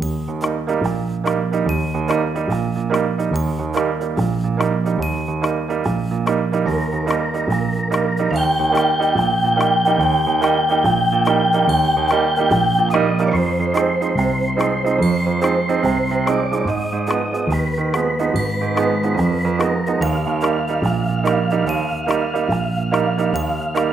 Música